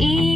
E.